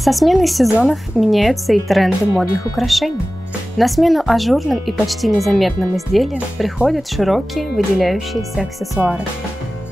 Со сменой сезонов меняются и тренды модных украшений. На смену ажурным и почти незаметным изделиям приходят широкие выделяющиеся аксессуары,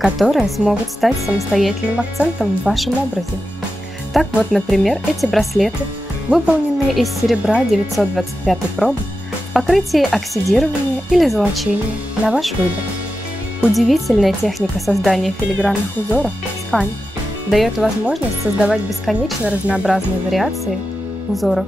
которые смогут стать самостоятельным акцентом в вашем образе. Так вот, например, эти браслеты, выполненные из серебра 925 пробы, в покрытии оксидирования или золочения на ваш выбор. Удивительная техника создания филигранных узоров – скань дает возможность создавать бесконечно разнообразные вариации узоров.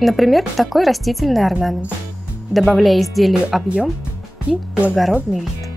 Например, такой растительный орнамент, добавляя изделию объем и благородный вид.